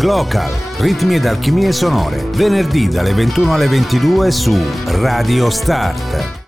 Glocal, ritmi ed alchimie sonore, venerdì dalle 21 alle 22 su Radio Start.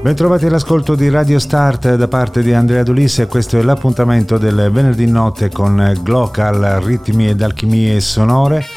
Bentrovati all'ascolto di Radio Start da parte di Andrea Dolisse e questo è l'appuntamento del venerdì notte con Glocal, ritmi ed alchimie sonore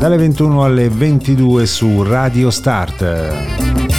dalle 21 alle 22 su Radio Start.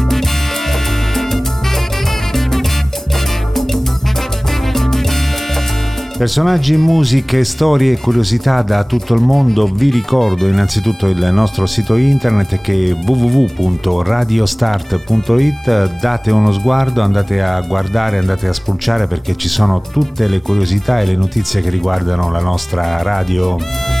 Personaggi, musiche, storie e curiosità da tutto il mondo. Vi ricordo innanzitutto il nostro sito internet che è www.radiostart.it. Date uno sguardo, andate a guardare, andate a spulciare perché ci sono tutte le curiosità e le notizie che riguardano la nostra radio.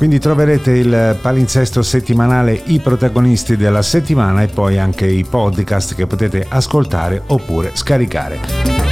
Quindi troverete il palinsesto settimanale I protagonisti della settimana e poi anche i podcast che potete ascoltare oppure scaricare.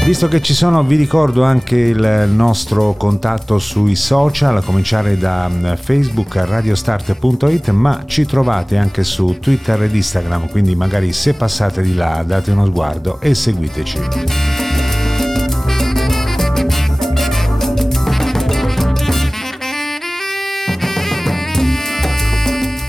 Visto che ci sono, vi ricordo anche il nostro contatto sui social, a cominciare da mm, Facebook radiostart.it, ma ci trovate anche su Twitter ed Instagram, quindi magari se passate di là date uno sguardo e seguiteci.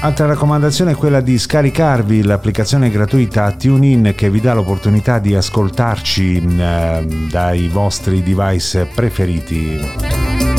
Altra raccomandazione è quella di scaricarvi l'applicazione gratuita TuneIn che vi dà l'opportunità di ascoltarci eh, dai vostri device preferiti.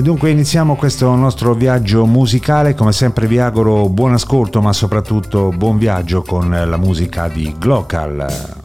E dunque iniziamo questo nostro viaggio musicale, come sempre vi auguro buon ascolto ma soprattutto buon viaggio con la musica di Glocal.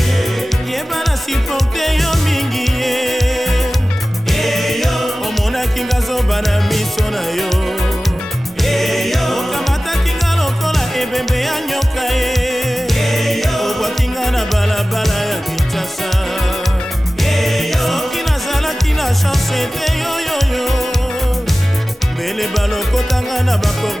and a black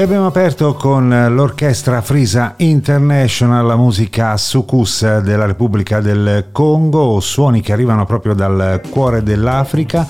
E abbiamo aperto con l'orchestra Frisa International, la musica Sukus della Repubblica del Congo, suoni che arrivano proprio dal cuore dell'Africa.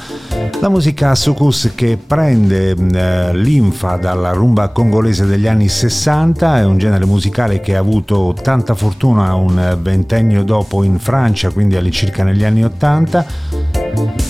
La musica Sukus che prende eh, linfa dalla rumba congolese degli anni 60, è un genere musicale che ha avuto tanta fortuna un ventennio dopo in Francia, quindi all'incirca negli anni 80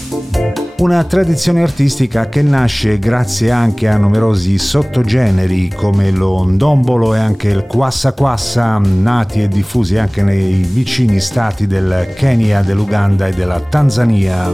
una tradizione artistica che nasce grazie anche a numerosi sottogeneri come lo ndombolo e anche il quassa quassa, nati e diffusi anche nei vicini stati del Kenya, dell'Uganda e della Tanzania.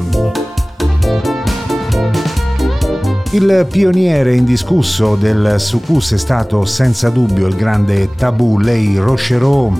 Il pioniere indiscusso del sucus è stato senza dubbio il grande Tabu Lei Rochereau,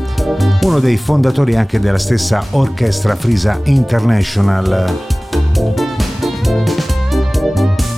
uno dei fondatori anche della stessa orchestra Frisa International.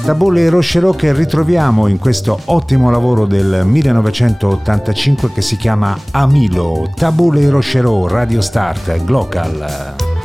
Taboule e Rocherò che ritroviamo in questo ottimo lavoro del 1985 che si chiama Amilo, Taboule e Rocherò, Radio Start, Glocal.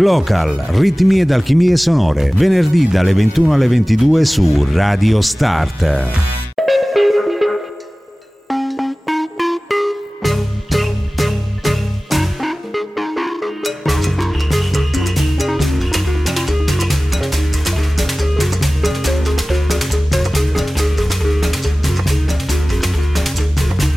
Glocal, ritmi ed alchimie sonore, venerdì dalle 21 alle 22 su Radio Start.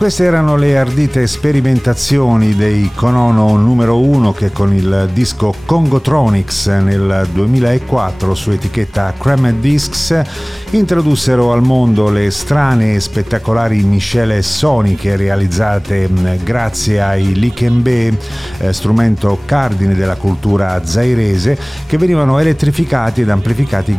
Queste erano le ardite sperimentazioni dei Konono numero 1 che con il disco Congotronics nel 2004 su etichetta Cramed Discs introdussero al mondo le strane e spettacolari miscele soniche realizzate grazie ai Likembe, eh, strumento cardine della cultura zairese, che venivano elettrificati ed amplificati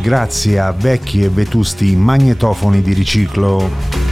grazie a vecchi e vetusti magnetofoni di riciclo.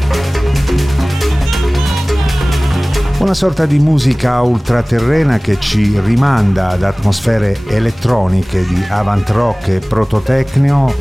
Una sorta di musica ultraterrena che ci rimanda ad atmosfere elettroniche di avant rock e prototecnio,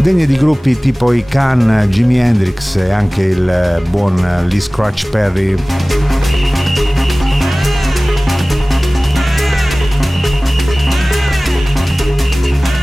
degne di gruppi tipo i Can, Jimi Hendrix e anche il buon Lee Scratch Perry.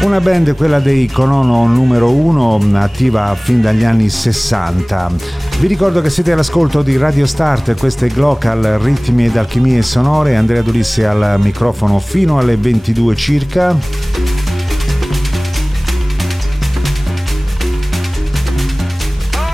Una band, quella dei Conono numero 1, attiva fin dagli anni 60. Vi ricordo che siete all'ascolto di Radio Start, queste Glocal, ritmi ed alchimie sonore. Andrea Dulissi al microfono fino alle 22 circa.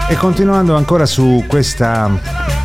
E continuando ancora su questa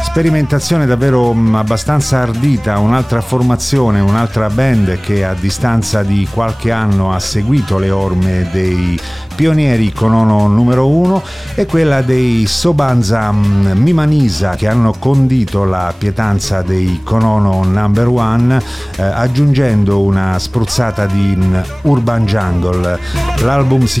sperimentazione davvero mm, abbastanza ardita, un'altra formazione, un'altra band che a distanza di qualche anno ha seguito le orme dei pionieri Conono numero uno è quella dei Sobanza mm, Mimanisa che hanno condito la pietanza dei Conono number one eh, aggiungendo una spruzzata di mm, urban jungle. L'album si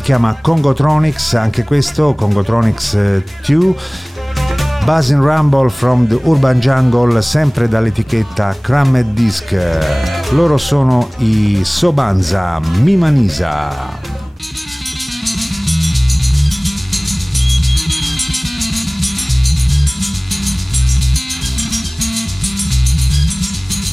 chiama Congotronics, anche questo Congotronics 2 eh, Buzzing Rumble from the Urban Jungle, sempre dall'etichetta Crammed Disc. Loro sono i Sobanza Mimanisa.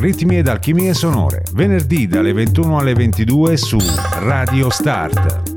Ritmi ed alchimie sonore, venerdì dalle 21 alle 22 su Radio Start.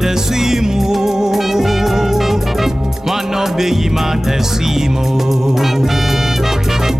tesimo Mwana obeyi ma tesimo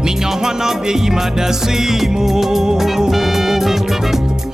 Minya mwana obeyi ma tesimo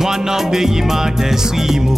Mwana obeyi ma tesimo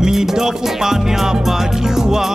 Mi dofu pani apajua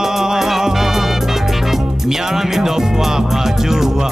Miara mi dofu abajuwa.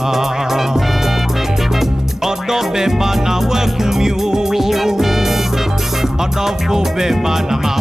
Odo beba na weku mi o Odo fo beba na ma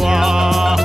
wa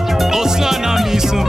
osla na mi sun.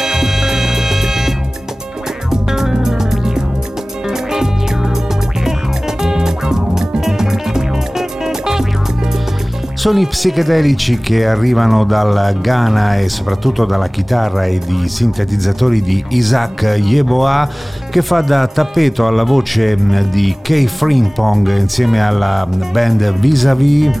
Suoni psichedelici che arrivano dal Ghana e soprattutto dalla chitarra e di sintetizzatori di Isaac Yeboah che fa da tappeto alla voce di Kay Frimpong insieme alla band Vis-a-Vis.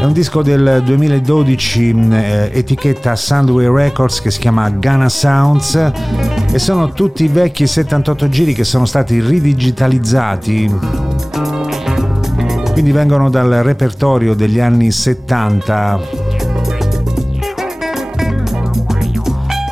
È un disco del 2012 eh, etichetta Soundway Records che si chiama Ghana Sounds e sono tutti vecchi 78 giri che sono stati ridigitalizzati quindi vengono dal repertorio degli anni 70.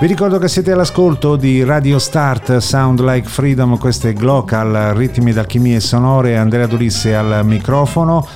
Vi ricordo che siete all'ascolto di Radio Start Sound Like Freedom, questo è Glocal, ritmi d'alchimie sonore, Andrea Dolisse al microfono.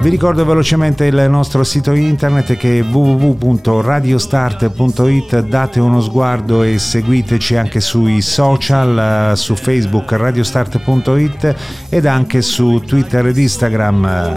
Vi ricordo velocemente il nostro sito internet che è www.radiostart.it, date uno sguardo e seguiteci anche sui social, su Facebook radiostart.it ed anche su Twitter ed Instagram.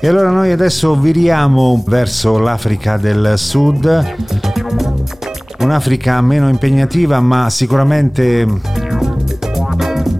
E allora noi adesso viriamo verso l'Africa del Sud, un'Africa meno impegnativa ma sicuramente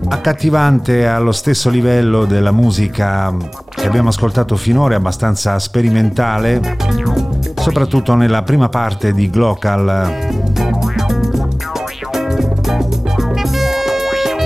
accattivante allo stesso livello della musica che abbiamo ascoltato finora, abbastanza sperimentale, soprattutto nella prima parte di Glocal.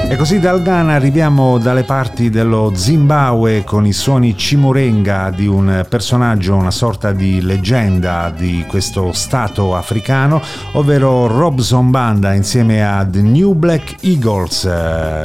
E così dal Ghana arriviamo dalle parti dello Zimbabwe con i suoni cimurenga di un personaggio, una sorta di leggenda di questo stato africano, ovvero Robson Banda insieme a The New Black Eagles,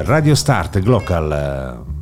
Radio Start Glocal.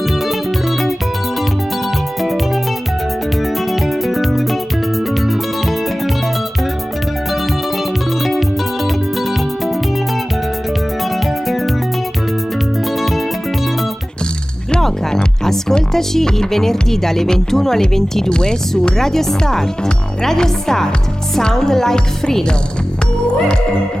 venerdì dalle 21 alle 22 su Radio Start. Radio Start, Sound Like Freedom.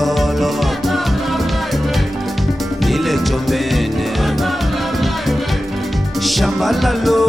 solo. Nilichombene shamba lalo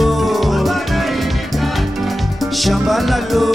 shamba lalo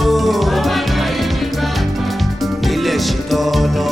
nileshitolo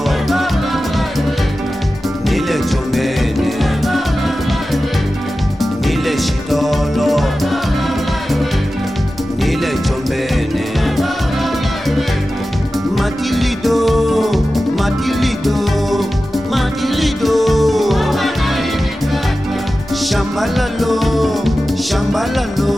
Shambalalo, Shambalalo,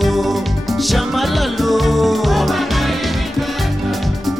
Shambalalo.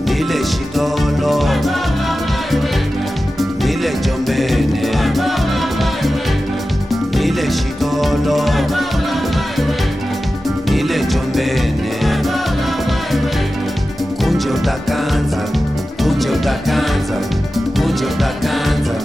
Nílẹ̀ Ṣìdọ́lọ́, nílẹ̀ Jọ̀mbẹ̀ẹ̀nẹ̀, nílẹ̀ Ṣìdọ́lọ́, nílẹ̀ Jọ̀mbẹ̀ẹ̀nẹ̀. Kunje utakanza, kunje utakanza, kunje utakanza,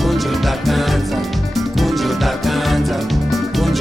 kunje utakanza, kunje utakanza.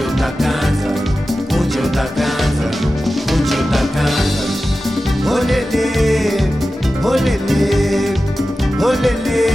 Pudim da casa, pudim da casa, pudim da casa. Olelê, olelê, olelê.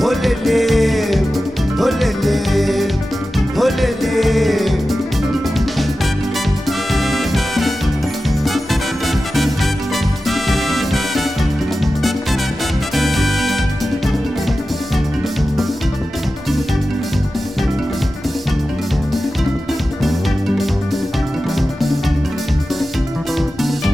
Olelê, olelê, olelê.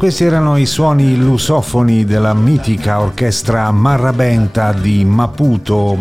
Questi erano i suoni lusofoni della mitica orchestra Marrabenta di Maputo,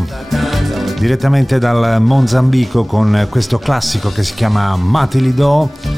direttamente dal Mozambico con questo classico che si chiama Matilido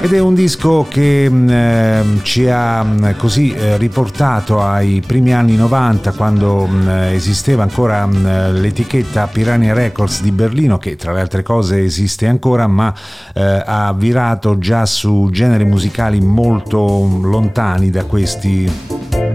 ed è un disco che mh, eh, ci ha mh, così eh, riportato ai primi anni 90 quando mh, esisteva ancora l'etichetta Piranha Records di Berlino che tra le altre cose esiste ancora ma eh, ha virato già su generi musicali molto lontani da questi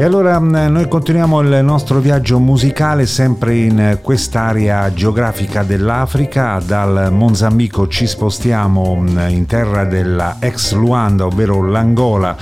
E allora mm, noi continuiamo il nostro viaggio musicale sempre in quest'area geografica dell'Africa. Dal Mozambico ci spostiamo mm, in terra della ex Luanda, ovvero l'Angola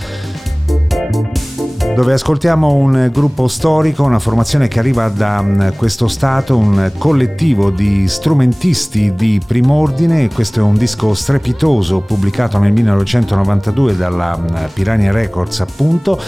dove ascoltiamo un gruppo storico, una formazione che arriva da mm, questo stato, un collettivo di strumentisti di prim'ordine. Questo è un disco strepitoso pubblicato nel 1992 dalla mm, Piranha Records, appunto.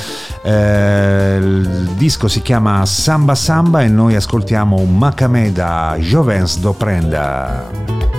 Eh, il disco si chiama Samba Samba e noi ascoltiamo un Macamè da Jovens do Prenda.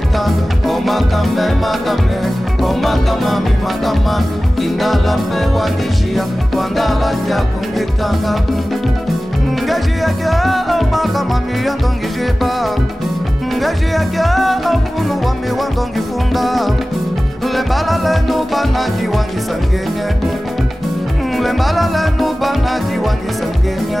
maji wangisengenya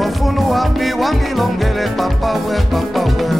ofunu wambi wangilongele papawe papawe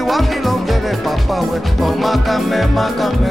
wangilongele papawe omakame makame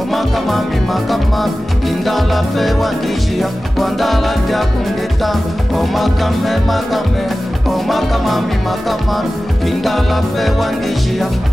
omakamami makamami indala fe wandijia wandala ndia kungita omakame makame omakamami makamami indala fe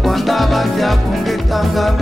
wandala kungitanga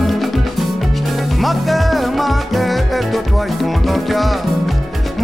make make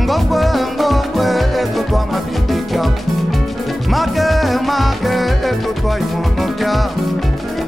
ngongwe ngongwe etutwa mabibika make make etutwa imonokya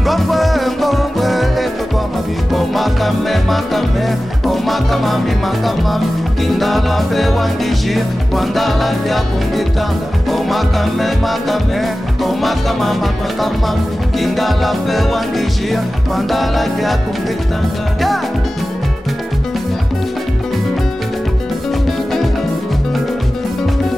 ngongwe ngongwe etutwa mabiko oh, makame makame. Oh, Omakamami makamami kindala mpe wangishi wandala lyakungitanda omakame oh, makame omakamama makamami. Kindala mpe wangishi wandala lyakungitanda yeah!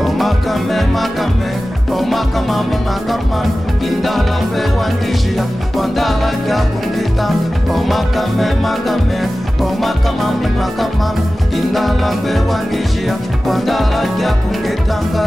o makame makame. Oh, o makamami makamami kindala mpe wandishia wandalaki akungitanga o oh, makame makame. O makamami makamami kindala mpe wandishia wandalaki akungitanga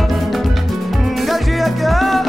ngajiyake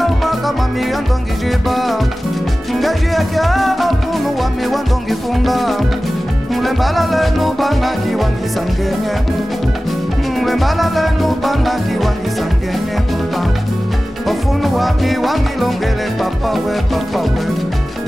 o makamami ya ndongijiba ngajiyake o punu wami wa ndongifunga mulembala lenu banaki wangisangenye Nwe mbalala nubanga kiwanisa ngene Ofunu wami wangilongele papa we papa we.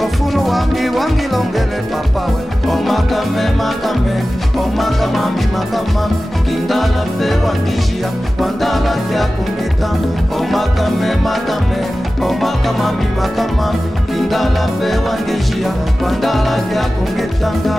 Ofunu wami wangilongele papa we. Omakame makame Omakamami makamami Kindala fe wangishia Wandala kya kumita Omakame makame Omakamami makamami Kindala fe wangishia Wandala kya kumitanga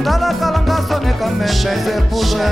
ndalakalanga soneka memese pulwe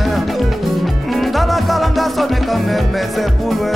ndalakalanga soneka memese pulwe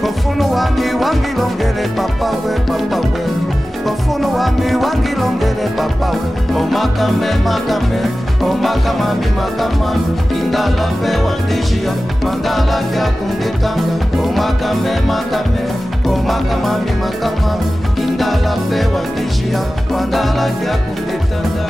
kofunu wangi wangilongele papa we papa we. Bafunu wami wangilongele papawe omakame makame omakamami makamami indala mpe wandishia mandala kya kungitanga omakame makame omakamami makamami indala mpe wandishia mandala kya kungitanga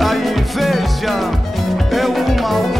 A inveja é uma,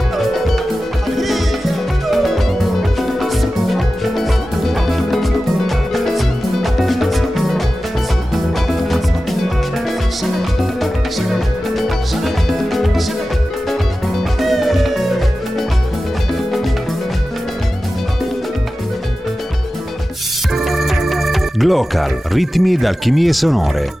Glocal, ritmi ed alchimie sonore.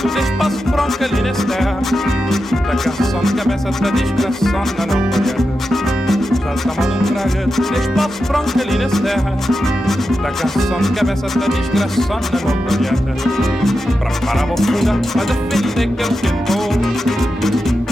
Tudo espaço bronca ali nessa terra Da canção de cabeça da desgração na não colheita Salta de um praga, tudo espaço bronca ali nessa terra Da canção de cabeça da desgração na não colheita Pra parar a funda, a defender que eu queimou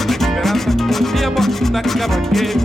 Tem esperança que um dia vou dar cavaqueiro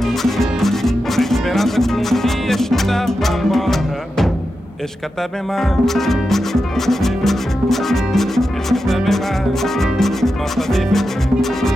Tem esperança que um dia estava embora Escata bem mais Escuta bem mais, nossa vida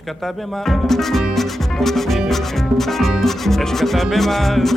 escatar bem mais, não está viver bem. tá bem mais,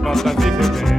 não está viver bem.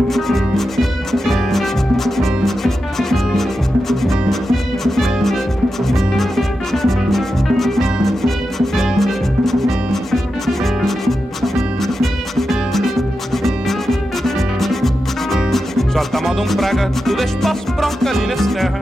Já tá mal de um praga, tudo é espaço bronca ali nessa terra.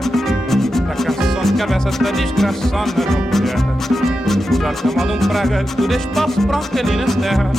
Tá caçando de cabeça, tá desgraçando na né, mulher. Solta mal de um praga, tudo é espaço ali nessa terra.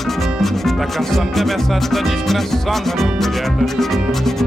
Da canção de cabeça da desgração na colheita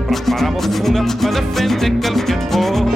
Pra parar a funda, pra defender aquele que é bom.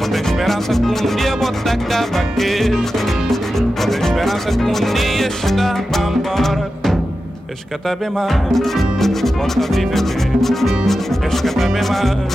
Não tem esperança que um dia bota acaba aqui. Não tem esperança que um dia está embora Escata bem mais, volta a viver bem. Escata bem mais,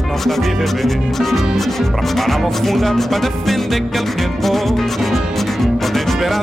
volta a viver bem. Pra parar a funda, pra defender aquele que é Não tem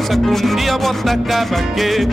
esperança que um dia bota acaba aqui.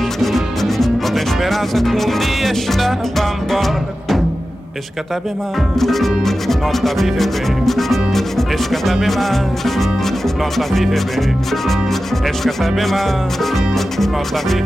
Não tem esperança que um dia está embora. Escata bem mais, nota a viver bem Escata bem mais, nota a viver bem Escata bem mais, nota bem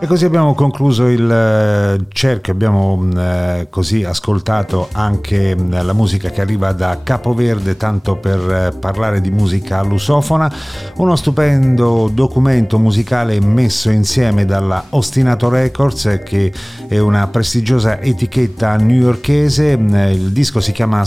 E così abbiamo concluso il uh, cerchio, abbiamo uh, così ascoltato anche uh, la musica che arriva da Capoverde, tanto per parlare di musica lusofona, uno stupendo documento musicale messo insieme dalla Ostinato Records che è una prestigiosa etichetta newyorkese, il disco si chiama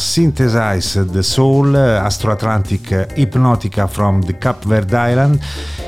Synthesize the Soul, Astro Atlantic Hypnotica from the Cape Verde Island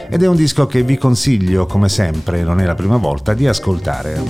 ed è un disco che vi consiglio come sempre, non è la prima volta, di ascoltare.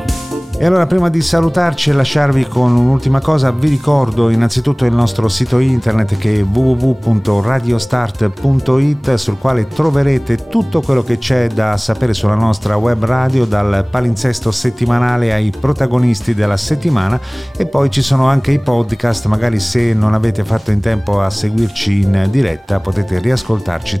E allora prima di salutarci e lasciarvi con un'ultima cosa vi ricordo innanzitutto il nostro sito internet che è www.radiostart.it sul quale troverete tutto quello che c'è da sapere sulla nostra web radio dal palinsesto settimanale ai protagonisti della settimana e poi ci sono anche i podcast magari se non avete fatto in tempo a seguirci in diretta potete riascoltarci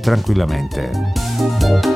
tranquillamente.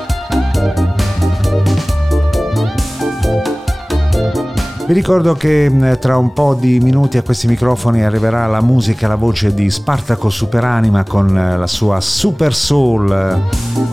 Vi ricordo che tra un po' di minuti a questi microfoni arriverà la musica la voce di Spartaco Superanima con la sua Super Soul,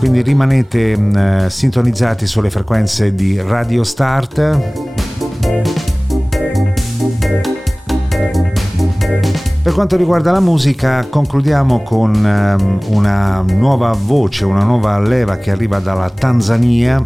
quindi rimanete sintonizzati sulle frequenze di Radio Start. Per quanto riguarda la musica, concludiamo con una nuova voce, una nuova leva che arriva dalla Tanzania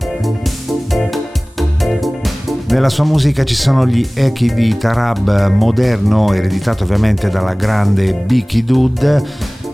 nella sua musica ci sono gli echi di Tarab moderno, ereditato ovviamente dalla grande Biki Dud,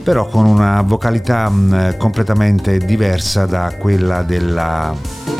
però con una vocalità mm, completamente diversa da quella della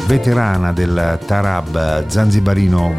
veterana del Tarab zanzibarino.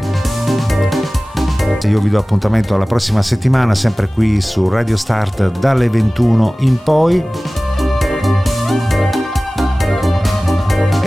Io vi do appuntamento alla prossima settimana, sempre qui su Radio Start dalle 21 in poi.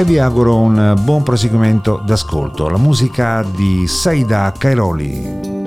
E vi auguro un buon proseguimento d'ascolto. La musica di Saida Cairoli.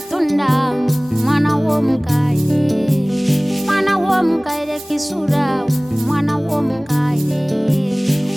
tunda mwana w'omukaire mwana w'omukaire kisura mwana w'omukaire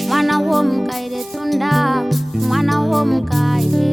mwana w'omukaire tunda mwana w'omukaire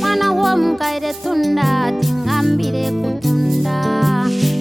mwana w'omukaire tunda tingambire kutunda.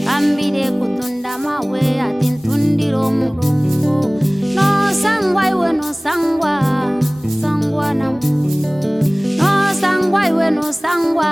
Ngambire kutunda mawe ati ntundire No sangwa iwe no sangwa sangwa na No sangwa iwe no sangwa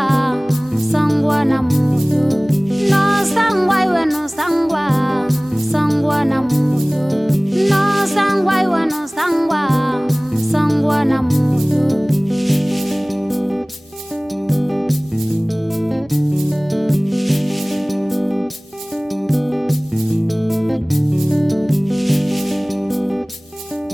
wanam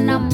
năm.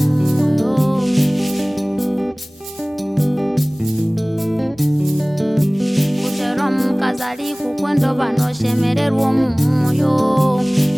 Kuchera omukazali kukwe ndoba noshemererwa omumwoyo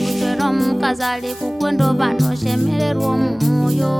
kuchera omukazali kukwe ndoba noshemererwa omumwoyo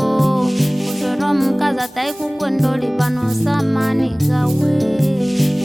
kuchera omukazi atali kukwe ndoliba nosamani gawe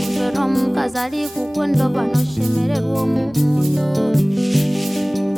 kuchera omukazi ali kukwe ndoba noshemererwa omumwoyo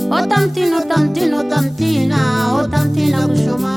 O tantino, tantino, tantina, o tantina kushuma.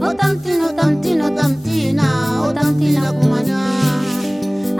O tantino, tantino, tantina, o tantina kumanya.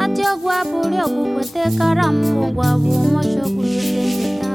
Ati ogwa buri okukwete karamu ogwa bumosho kuyutendeta.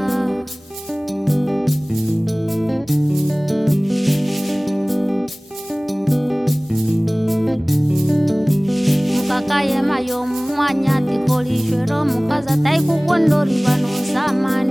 mukakaye mayo mumwanya tikolishwero mukaza taikukondori vanosama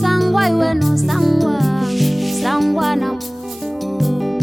nosangwa iwe nosangwa sangwa na moyo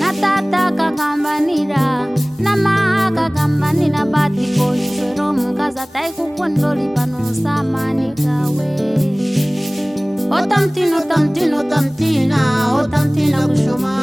na tata kakambanira na maa kakambanira batikolishwero mukaza taikukondori vanosamani kawe otamtina otamtina otamtina otamtina kushoma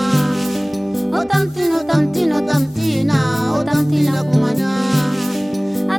otamtina otamtina otamtina otamtina kumanya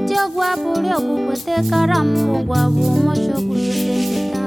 Buti ogwa buri ogwukwete karamu ogwa bumoso kuyute mpeta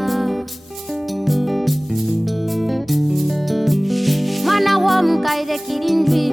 Mwana w'omukaire kirinjwi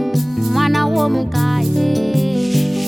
mwana w'omukaire.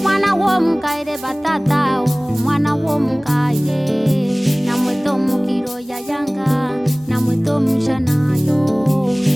Mwana w'omukaire batatao mwana w'omukaire.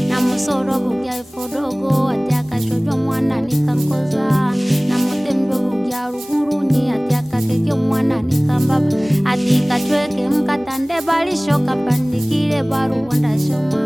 Namusoro bugya ifodogo ate akashojo mwana nikankoza Namwete mbo bugya ruguru kanikambaba ati katweke mukatande balishoka pandikire barua ndashoma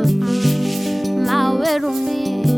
mawerumie